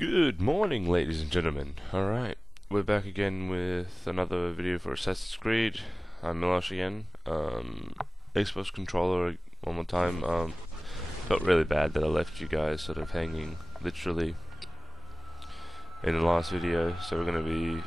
Good morning, ladies and gentlemen. Alright, we're back again with another video for Assassin's Creed. I'm Milosh again. Um, Xbox controller one more time. Um, felt really bad that I left you guys sort of hanging, literally, in the last video. So we're going to be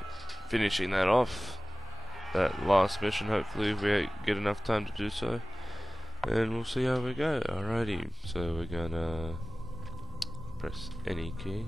finishing that off. That last mission, hopefully, if we get enough time to do so. And we'll see how we go. Alrighty, so we're gonna press any key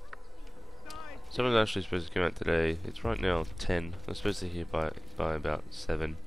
Someone's actually supposed to come out today. It's right now 10. I'm supposed to hear by by about 7.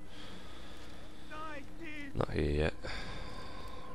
Not here yet.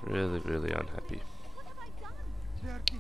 Really, really unhappy.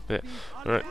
Yeah. Alright.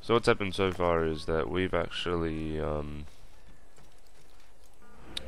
So what's happened so far is that we've actually um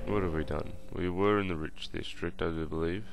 what have we done? We were in the rich district, I do believe.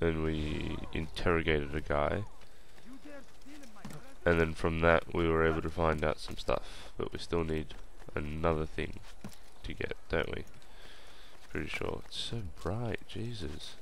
And we interrogated a guy and then from that we were able to find out some stuff but we still need another thing to get don't we? Pretty sure. It's so bright Jesus.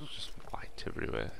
It's just white everywhere.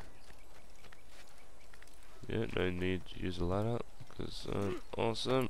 Yeah no need to use a ladder because um, awesome.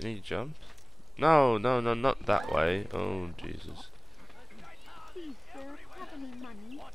Can you jump? No no no not that way. Oh Jesus.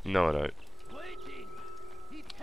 No I don't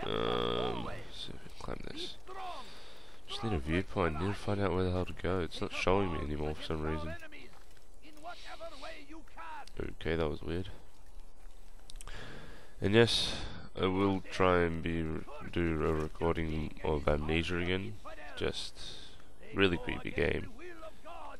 um, see if can climb this. Just need a viewpoint. Need to find out where the hell to go. It's not showing me anymore for some reason. Okay, that was weird. And yes, I will try and be do a recording of Amnesia again. Just really creepy game.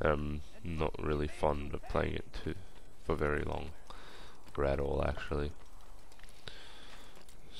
Um, not really fond of playing it too for very long, or at all actually.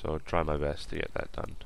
So I'll try my best to get that done.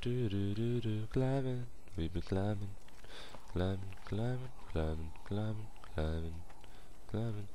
Do do do do climbing, we be climbing, climbing, climbing, climbing, climbing, climbing, climbing.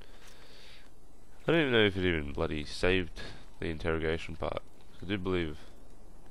I don't even know if it even bloody saved the interrogation part. I do believe,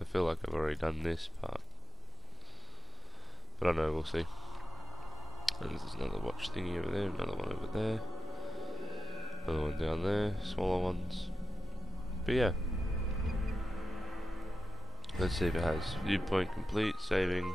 I feel like I've already done this part. But I don't know, we'll see. And there's another watch thingy over there, another one over there. One down there, smaller ones. But yeah. Let's see if it has viewpoint complete, saving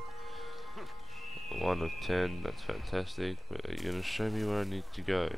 1 of 10, that's fantastic. But are you going to show me where I need to go?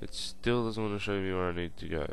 It still doesn't want to show me where I need to go.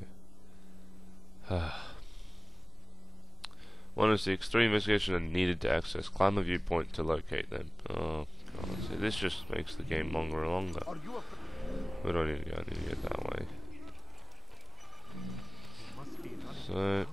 One of six, three investigation and needed to access. Climb a viewpoint to locate them. Oh god, see, this just makes the game longer and longer. Where don't need to go? Need to get that way. So,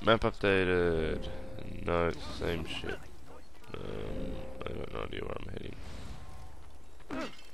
map updated. No, it's the same shit. Um, I have no idea where I'm heading.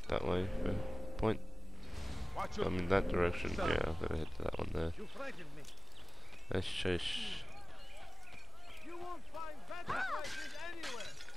That way, point. I'm in that direction. Yeah, I've got to head to that one there. Let's chase.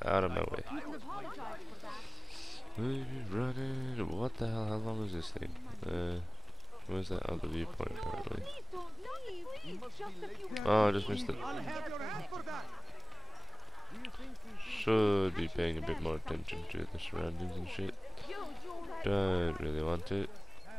Out of my way. Running. What the hell? How long is this thing? Uh, where's that other viewpoint apparently? Oh, I just missed it. Should be paying a bit more attention to the surroundings and shit. Don't really want it.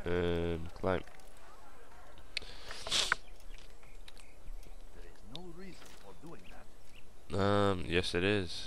And climb. Um, yes it is.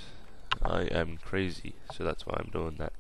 I am crazy, so that's why I'm doing that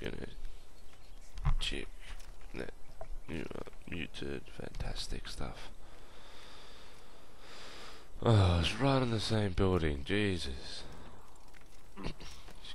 gonna check that you uh, are muted. Fantastic stuff. Oh, it's right in the same building. Jesus.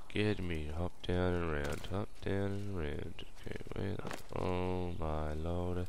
Scared me. Hop down and around. Hop down and around. Okay, wait. Oh my lord.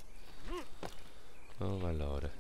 Oh my lord.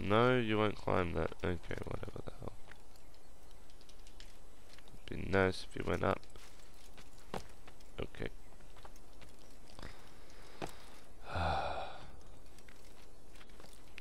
No, you won't climb that. Okay, whatever the hell nice if it went up. Okay.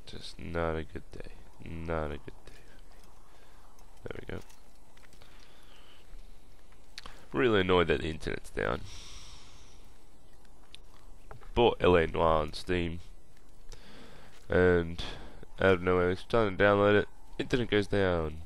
Just not a good day. Not a good day. There we go. Really annoyed that the internet's down. Bought LA Noire on Steam. And out of nowhere, it's I trying to download it. Internet goes down.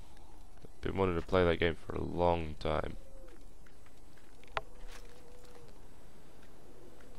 Been wanting to play that game for a long time.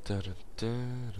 Da -da -da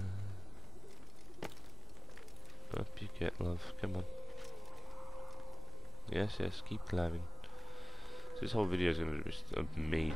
Up you get, love. Come on. Yes, yes, keep climbing. This whole video is going to be of me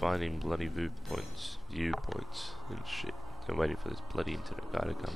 finding bloody viewpoints, viewpoints, and shit. I'm waiting for this bloody internet guy to come.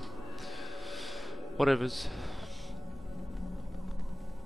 Whatever's.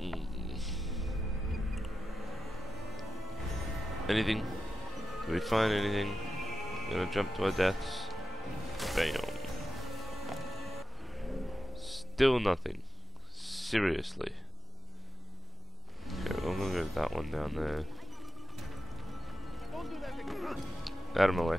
Mm. Anything? Do we find anything? Gonna jump to our deaths. Bam. Still nothing. Seriously. Okay, I'm gonna go that one down there. Out of my way.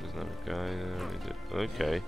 There's another guy there. Okay.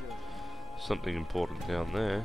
Something important down there.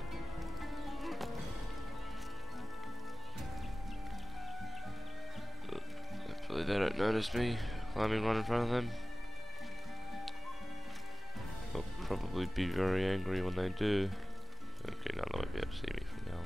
Hopefully they don't notice me climbing right in front of them. They'll probably be very angry when they do. Okay, now they won't be able to see me from now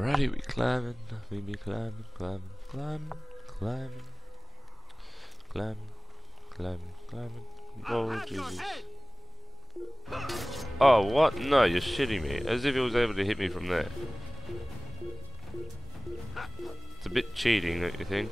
on. Alrighty, we climbing, we be climbing, climbing, climbing, climbing, climbing, climbing, climbing. Whoa, Jesus. Oh, what? No, you're shitting me. As if he was able to hit me from there. It's a bit cheating, don't you think?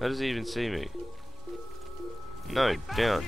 How does he even see me? No, down.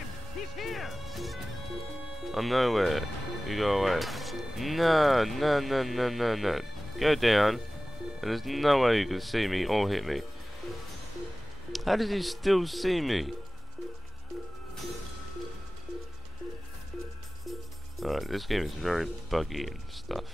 I'm nowhere. You go away. No, no, no, no, no, no. Go down. And there's no way you can see me or hit me. How does he still see me? This game is very buggy and stuff.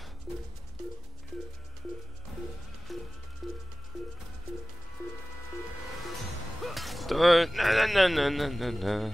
Don't. No, no, no, no, no, no.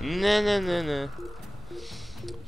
No, no, no, no.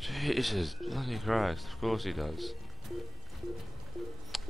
Jesus, bloody Christ. Of course he does.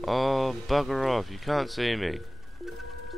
Oh, bugger off. You can't see me.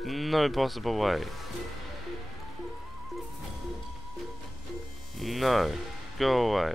No possible way. No. Go away.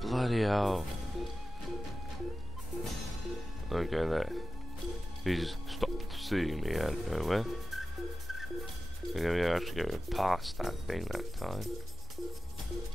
Bloody hell. Okay, there. He's stopped seeing me out of nowhere. And then we actually go past that thing that time.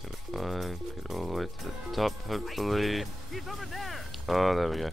Gonna climb, get all the way to the top, hopefully. Oh, there we go.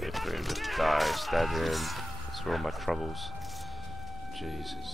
Wait for him to die, stab him. That's where all my troubles. Jesus.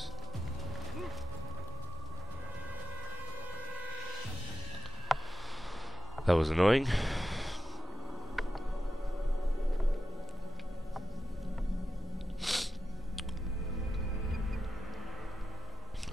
That was annoying.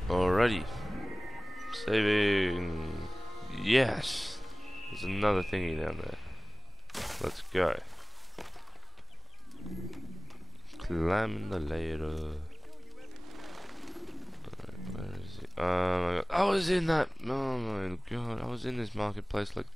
Alrighty. Saving. Yes. There's another thingy down there. Let's go. Climbing the ladder. where is? Oh my god. I was in that. Oh my god. I was in this marketplace like.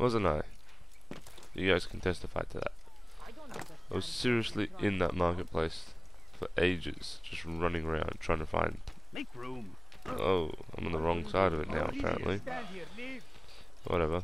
Wasn't I? You guys can testify to that. I was seriously in that marketplace for ages, just running around trying to find. Make room. Oh, I'm on the wrong side of it now, apparently. Whatever.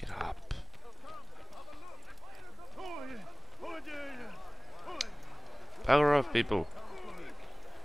Get up. Power off, people.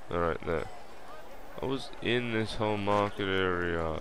Alright, there. I was in this whole market area.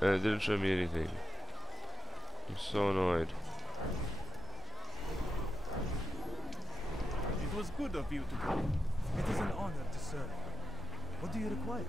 And it didn't show me anything. I'm so annoyed. It was good of you to come. It is an honor to serve. What do you require?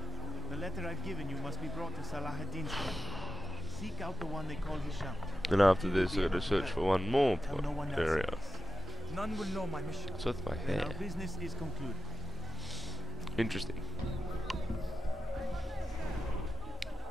The letter I've given you must be brought to Salah ad-Din's camp. Seek out the one they call Hisham. And after this, I gotta search for one more Tell no one else area. None will know my mission. So that's my Then hair. our business is concluded. Interesting.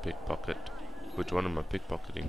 Pickpocket. Which one am I pickpocketing?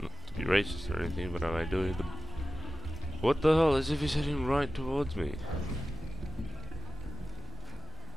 Not to be racist or anything, but am I doing the... What the hell? As if he's heading right towards me.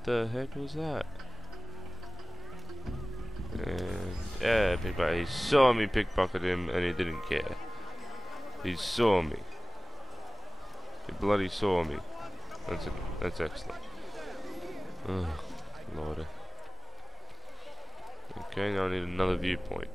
The heck was that? And yeah, pickpocket. He saw me pickpocket him and he didn't care. He saw me. He bloody saw me. That's it. That's excellent. Lordy. Okay, now I need another viewpoint.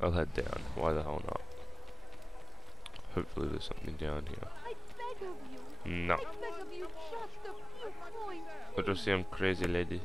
I'll head down. Why the hell not? Hopefully there's something down here. I beg of you. No. I beg of you just a few points. But you see I'm crazy lady.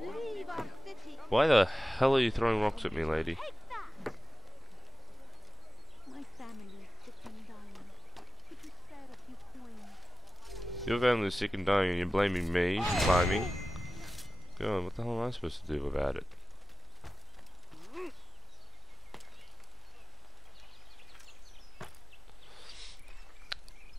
Leave our city. Why the hell are you throwing rocks at me, lady? Take that. My family is sick and dying. Could you spare a few Your family's sick and dying and you're blaming me for climbing? God, what the hell am I supposed to do about it?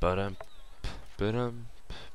Ba-dum, ba-dum,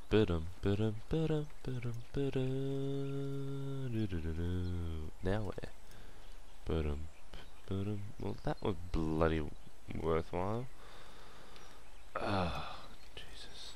ba-dum, ba-dum, ba-dum, ba-dum, ba-dum, do-do-do-do. Now where? Ba-dum, ba-dum. Well, that was bloody worthwhile. Ah, Jesus.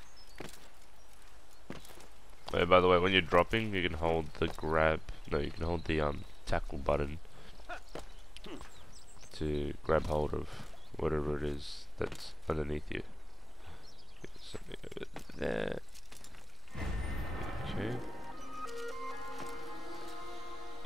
Wait, by the way, when you're dropping, you can hold the grab. No, you can hold the um tackle button to grab hold of whatever it is that's underneath you. Something over there. Okay.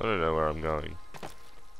I don't know where I'm going.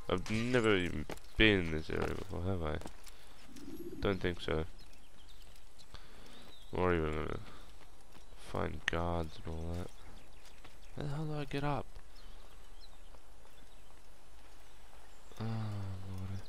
I've never even been in this area before, have I? Don't think so. Or even gonna find guards and all that. How the hell do I get up? Oh lord.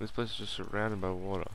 This place is just surrounded by water.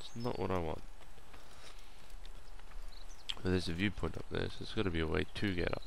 It's not what I want. But there's a viewpoint up there, so there's gotta be a way to get up.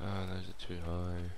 Ah, those are too high.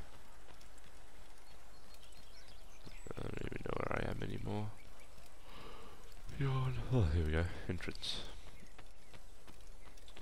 I don't even know where I am anymore. Oh, here we go. Entrance.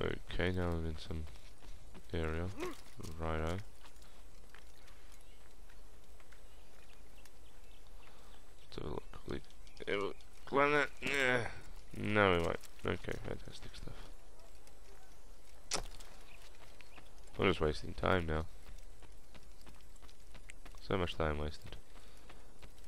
Okay, now I'm in some area. Righto. Let's have a look. Eh, well, Climb that? Yeah. No, we won't. Okay, fantastic stuff. I'm just wasting time now. So much time wasted.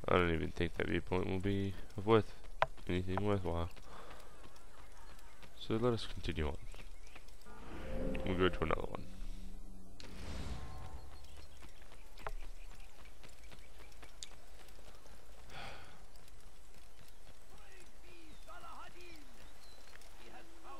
I don't even think that viewpoint will be of worth anything worthwhile. So let us continue on. We'll go to another one.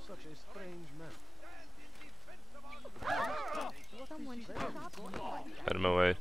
Such a strange man. Someone should stop me. Out of my way.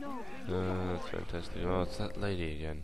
No, Uh, that's fantastic. Oh, it's that lady again.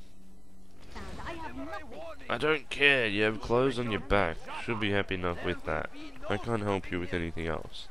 I don't care. You have clothes on your back. Should be happy enough with that. I can't help you with anything else.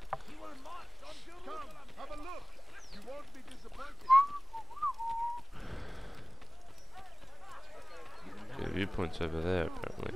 Okay, viewpoint's over there apparently.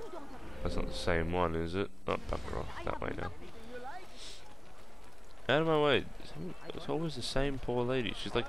That's not the same one, is it? Oh, fucker off. That way now. Out of my way. It's always the same poor lady. She's like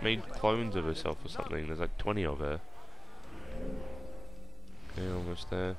made clones of herself or something. There's like 20 of her. Okay, almost there.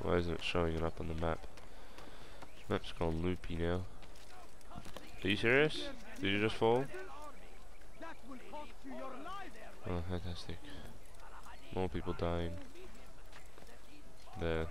Why isn't it showing it up on the map? Map's gone loopy now. Are you serious? Did you just fall? Oh, fantastic. More people dying. There.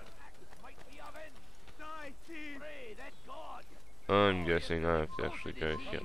I'm guessing I have to actually go here.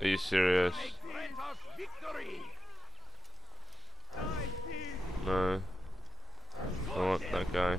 Are you serious? No. I want that guy.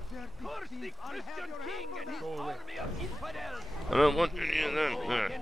I don't want any of them.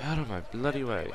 Out of my bloody way.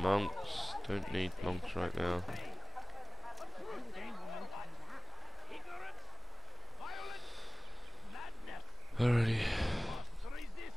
Monks. Don't need monks right now. Alrighty. resist.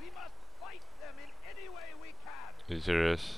We must fight them in any way we can. Are you serious?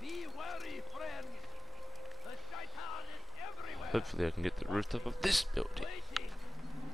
Be wary, friends. The shaitan is everywhere. Hopefully I can get the rooftop of this building. Waiting.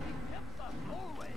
He tempts us always.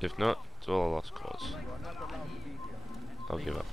If not, it's all a lost cause. I'll give up.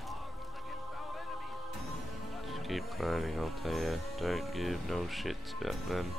Just keep climbing, I'll tell you. Don't give no shits about them.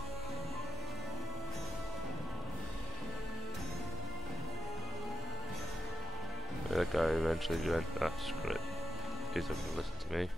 That guy eventually went, ah, screw it. He's not gonna listen to me.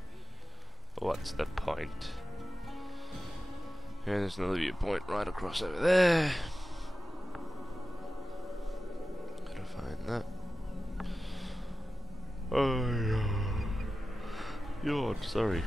What's the point? Yeah, there's another viewpoint right across over there. Gotta find that. Oh, yawn, sorry.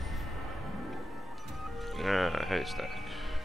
Ah, haystack.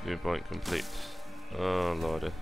Viewpoint complete. Oh, lordy.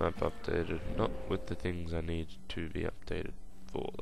Map updated, not with the things I need to be updated for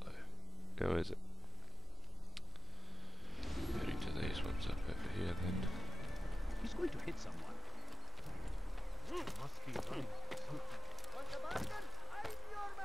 though. How is it? Heading to these ones up over here then. He's going to hit someone. Must be running.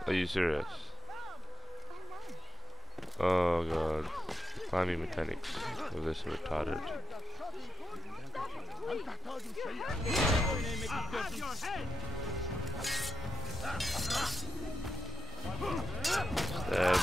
Are you serious? Oh god. Climbing mechanics of this retarded. Stab.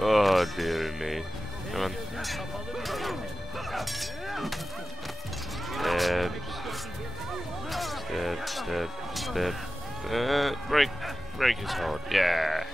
Oh dear me. Come on. Uh, break. Break his hold. Yeah.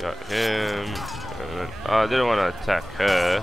Got him. Uh, oh, I didn't want to attack her.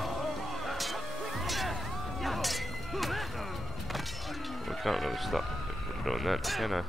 We can't really stop doing that, can I?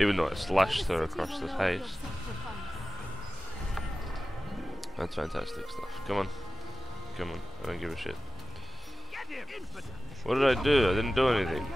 Even though I slashed her across the face. That's fantastic stuff. Come on. Come on. I don't give a shit. What did I do? I didn't do anything.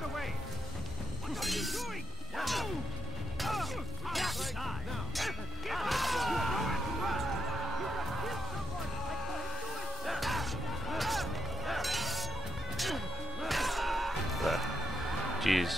Jeez.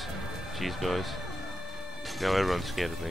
Jeez, guys. Now everyone's scared of me.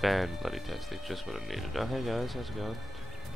Fan bloody tastic. Just what I needed. Oh, hey guys. How's it going?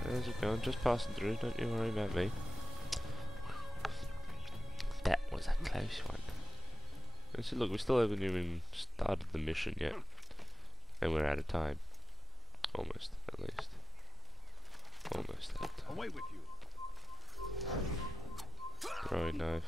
How's it going? Just passing through. Don't you worry about me. That was a close one. And so look, we still haven't even started the mission yet. And we're out of time. Almost, at least. Almost out of time. Away with you! Throwing knife.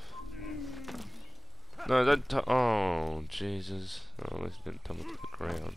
No, don't Oh, Jesus. Oh, this didn't tumble to the ground.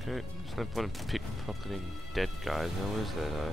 Okay, there's no point in pickpocketing dead guys now, is there, though?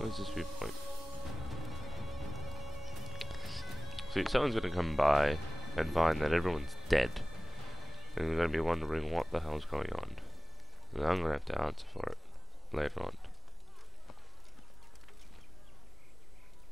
Where's this viewpoint? See, someone's gonna come by and find that everyone's dead. And they're gonna be wondering what the hell's going on. And I'm gonna have to answer for it later on.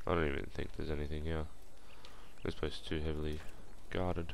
I don't even think there's anything here. This place is too heavily guarded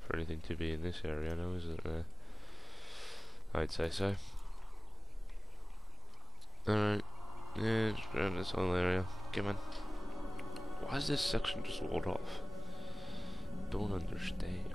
for anything to be in this area now, isn't there? I'd say so. Alright. Yeah, just grab this whole area. Come on. Why is this section just walled off? Don't understand.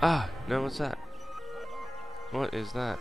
Ah! No, what's that? What is that?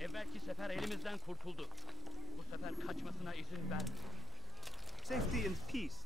Evvelki sefer elimizden kurtuldu. Bu sefer kaçmasına izin ver. Safety and peace.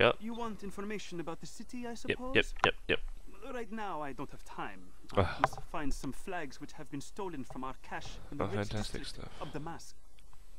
Yep. You want information about the city, I suppose? yep, yep, yep. Right now, I don't have time. I must find some flags which have been stolen from our cache in the Oh, rich fantastic stuff. of Damask.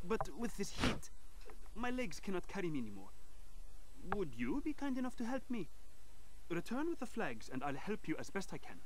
But with this heat, my legs cannot carry me anymore. Would you be kind enough to help me? Return with the flags, and I'll help you as best I can.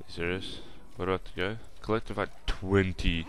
Are You serious? We're about to go. Collect about 20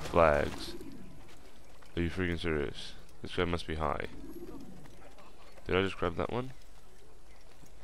flags. Are you freaking serious? This guy must be high. Did I just grab that one?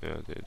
Yeah, I did.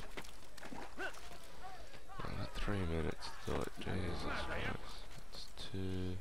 Got three minutes it. Jesus Christ. That's two.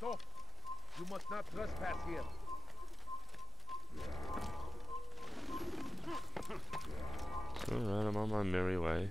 Stop! You must not trespass here. Alright, I'm on my merry way.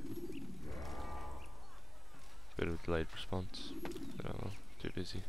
Bit of a delayed response. But oh well, too busy.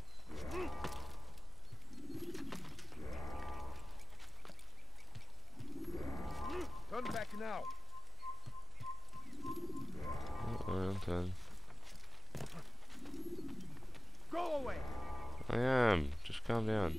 Turn back now. Oh, I am turn. Go away. I am. Calm down.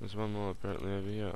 There's one more apparently over here.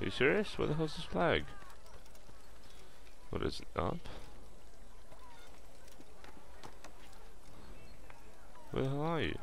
Are you serious? Where the hell's this flag? What is it? Up? Where the hell are you?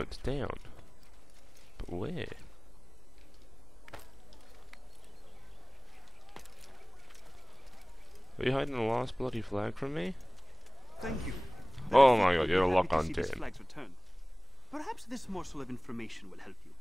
It's down. But where? Are you hiding the last bloody flag from me? Thank you. Oh my god, you're a lock on 10. Perhaps this morsel of information will help you.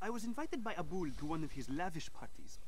I was invited by Abu'l to one of his lavish parties.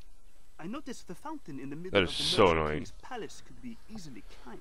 I noticed the fountain in the middle That of is the so annoying. King's palace could be easily climbed.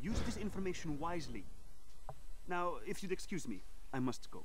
Use this information wisely. Now, if you'd excuse me, I must go.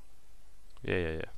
Yeah, yeah, yeah.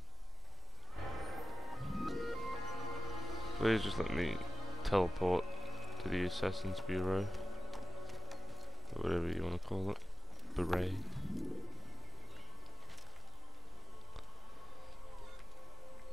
Please just let me teleport to the Assassin's Bureau. Or whatever you want to call it. Beret.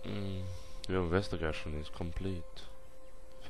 Mm, the investigation is complete.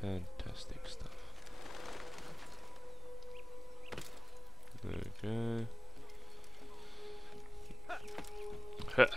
Fantastic stuff. There And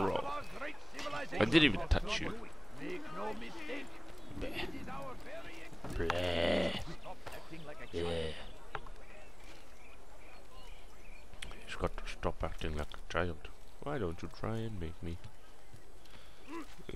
roll. I didn't even touch you. Yeah. Got to stop acting like a child. Why don't you try and make me?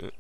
Uh.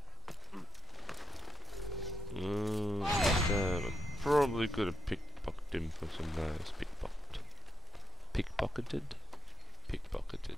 Mm, Damn. I probably could have pickpocketed him for some nice pickpocket. Pickpocketed? Pickpocketed.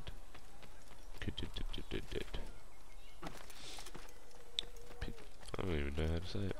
Pick- I don't even know how to say it.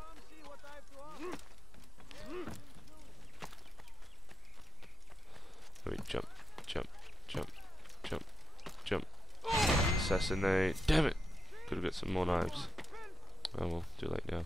Let me jump, jump, jump, jump, jump. Assassinate. Damn it! Could have got some more knives. Oh well, too late now.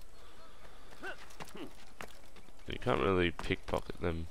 You can't really pickpocket them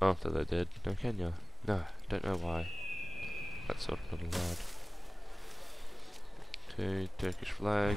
after they're dead, no can ya? No, don't know why. That's sort of not allowed. Okay, Turkish flag.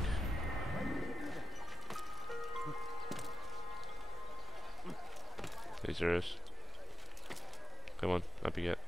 Are you serious? Come on, up you get.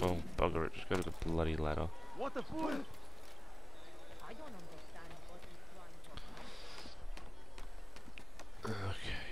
Oh, bugger it, just go to the bloody ladder. What a fool! I don't understand what he's trying to Okay.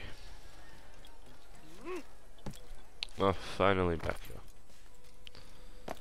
Oh, finally back here.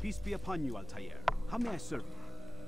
Peace be upon you, Altair. How may I serve you?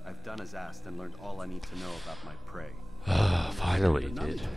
I've done as asked and learned all I need to know about my prey. Ah, finally Your it knowledge did. of me.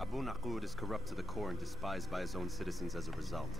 Abu Nuqoud is corrupt to the core and despised by his own citizens as a result.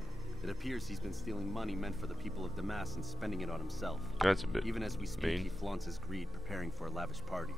It appears he's been stealing money meant for the people of Damas and spending it on himself. That's a bit Even as we speak, mean. he flaunts his greed, preparing for a lavish party.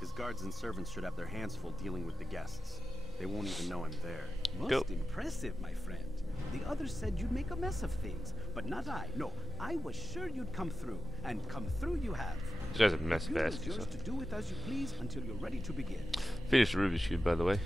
His guards and servants should have their hands full dealing with the guests. They won't even know I'm there. Most Go. impressive, my friend. The others said you'd make a mess of things, but not I. No, I was sure you'd come through, and come through you have. This guy's a mess The field is fast. yours to do with as you please until you're ready to begin. Finished the Rubik's Cube, by the way.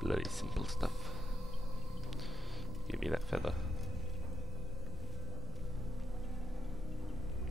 Bloody simple stuff. Give me that feather.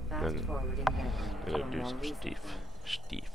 Fast Okay. forwarding I'm gonna do some. Steve. Steve.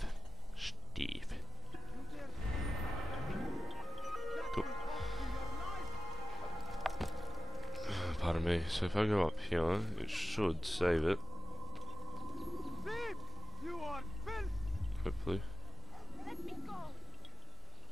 Steve. Pardon me. So if I go up here, it should save it. Thief! You are filth! Hopefully. Let me go.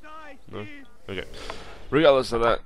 Die, No? Okay. Regardless of that,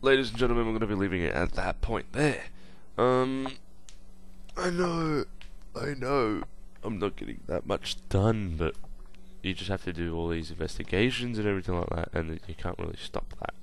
ladies and gentlemen, we're going to be leaving it at that point there. Um, I know, I know, I'm not getting that much done, but you just have to do all these investigations and everything like that, and you can't really stop that.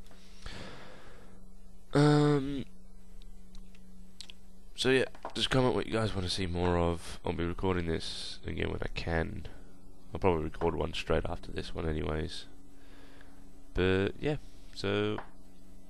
Um. So yeah, just comment what you guys want to see more of. I'll be recording this again when I can. I'll probably record one straight after this one, anyways. But yeah, so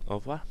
au revoir.